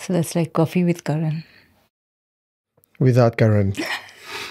So that's like coffee with Karan. Without Karan.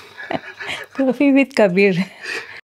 coffee with Kabir.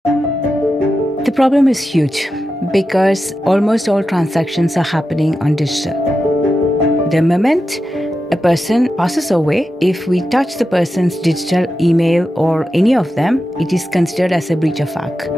The problem is huge because almost all transactions are happening on digital. The moment a person passes away, if we touch the person's digital email or any of them, it is considered as a breach of act.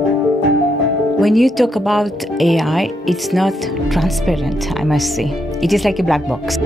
When you talk about AI, it's not transparent, I must say. It is like a black box.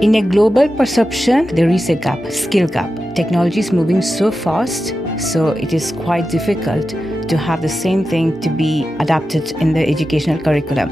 In a global perception, there is a gap, skill gap. Technology is moving so fast, so it is quite difficult to have the same thing to be adapted in the educational curriculum.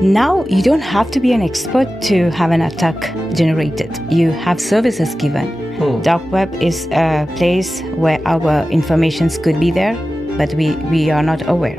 Now, you don't have to be an expert to have an attack generated. You have services given. Hmm. Dark web is a place where our informations could be there, but we, we are not aware.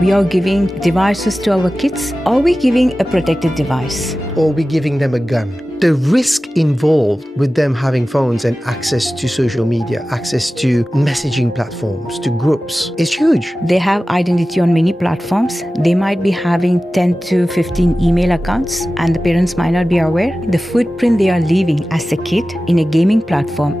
We are giving devices to our kids. Are we giving a protected device? Or are we giving them a gun? the risk involved with them having phones and access to social media, access to messaging platforms, to groups is huge. They have identity on many platforms. They might be having 10 to 15 email accounts, and the parents might not be aware. The footprint they are leaving as a kid in a gaming platform,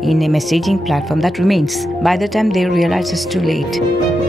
in a messaging platform, that remains. By the time they realize it's too late.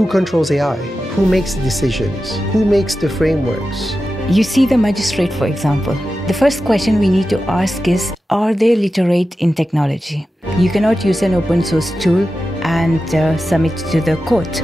Who controls AI? Who makes the decisions? Who makes the frameworks? You see the magistrate, for example. The first question we need to ask is Are they literate in technology? You cannot use an open source tool and uh, submit to the court.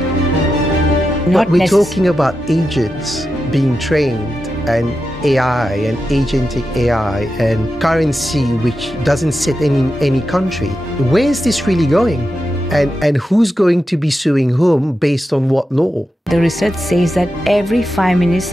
Not but we're talking about agents being trained and AI and agentic AI and currency which doesn't sit in any country. Where is this really going? And, and who's going to be suing whom based on what law? The research says that every five minutes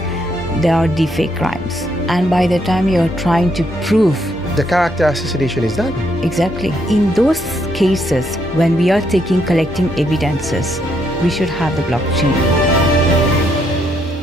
there are deepfake crimes. And by the time you're trying to prove the character assassination is done. Exactly. In those cases, when we are taking collecting evidences, we should have the blockchain.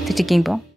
The ticking bomb.